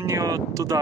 мені от туди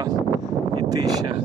йти ще.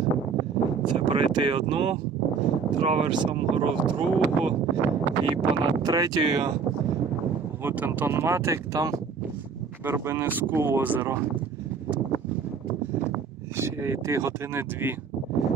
Це пройти одну траверсом гору другу і понад третьою Гутентон Матик, там Бербенеску озеро. Ще йти години дві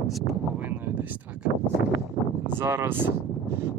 з половиною десь так. Зараз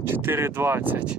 4.20.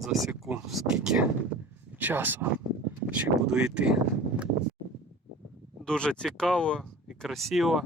Засіку скільки часу ще буду йти. Дуже цікаво і красиво,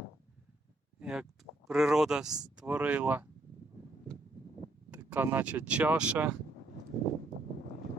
як природа створила. Така наче чаша.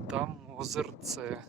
Там озерце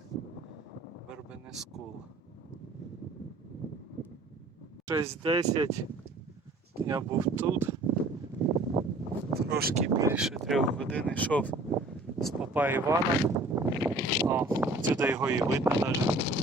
Бербенескул. 6.10 я був тут. Трошки більше трьох годин йшов з попа Івана. О, сюди його і видно навіть.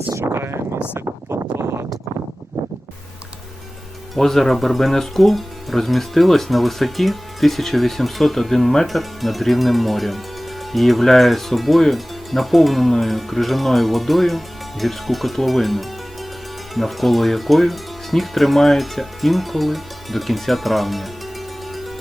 Зараз шукаю місце під палатку. Озеро Бербенескул розмістилось на висоті 1801 метр над рівнем моря і являє собою наповненою крижаною водою гірську котловину, навколо якої сніг тримається інколи до кінця травня.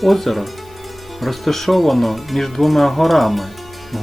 Озеро розташовано між двома горами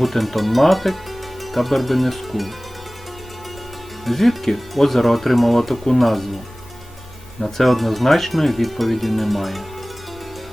Гутентон-Матик та Бербенескул. Звідки озеро отримало таку назву? На це однозначної відповіді немає.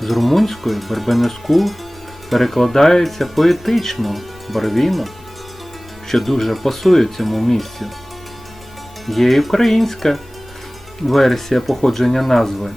З румунської Бербенескул перекладається поетично барвінок, що дуже пасує цьому місцю. Є і українська версія походження назви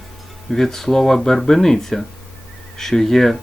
від слова бербениця, що є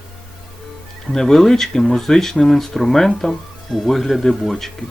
невеличким музичним інструментом у вигляді бочки.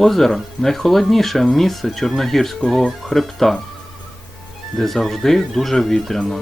Озеро найхолодніше місце Чорногірського хребта, де завжди дуже вітряно.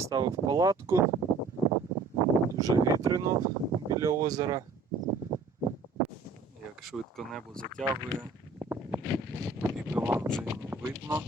Поставив палатку. Дуже вітряно біля озера. Як швидко небо затягує. І вам вже видно.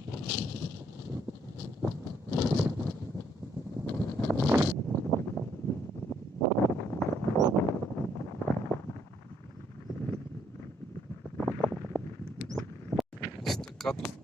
Ось така тут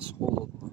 Зараз холодно.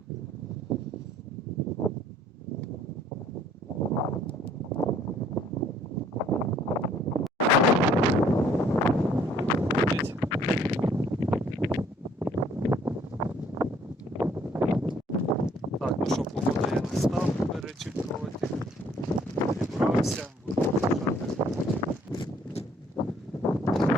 Так, ну що, погода я не став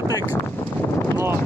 конватик, но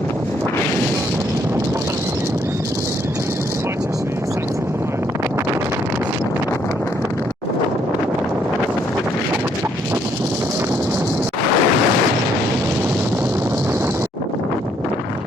бачиш і все це немає.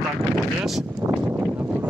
Так йдеш,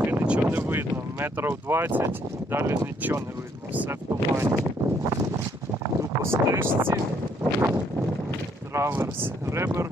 на нічого не видно, метрів 20, далі нічого не видно, все в тумані. Йду по стежці. Траверс ребер.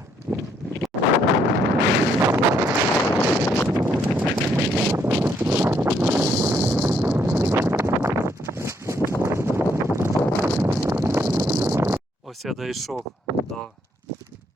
Я дійшов до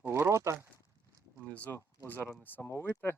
поворота. Внизу озеро несамовите.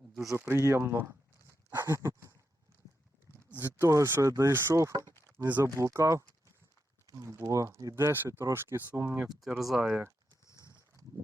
Дуже приємно. Від того, що я дійшов, не заблукав, бо йдеш і трошки сумнів терзає.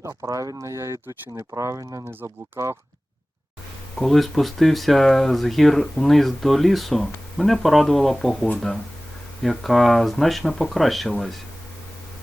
А правильно я йду чи неправильно, не заблукав. Коли спустився з гір вниз до лісу, мене порадувала погода, яка значно покращилась.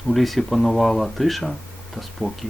У лісі панувала тиша та спокій.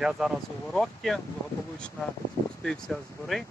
Я зараз у Ворохті, благополучно спустився з гори, е,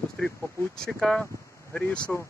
зустрів попутчика Грішу.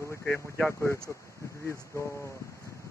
Велике йому дякую, що підвіз до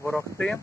Ворохти. Е,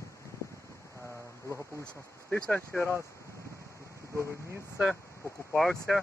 Благополучно спустився ще раз. Чудове місце, покупався.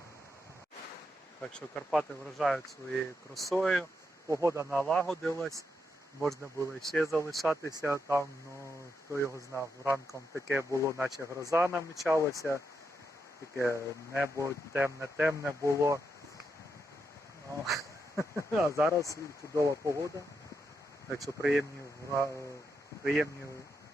Так що Карпати вражають своєю красою. Погода налагодилась, можна було ще залишатися там, ну хто його знав. Ранком таке було, наче гроза намічалася таке небо темне-темне було. Ну, а зараз чудова погода. Так що приємні, приємні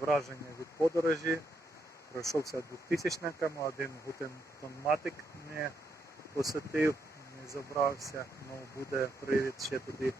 враження від подорожі. Пройшовся двохтисячниками, один гутентонматик не посетив, не забрався. Ну, буде привід ще туди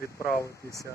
відправитися.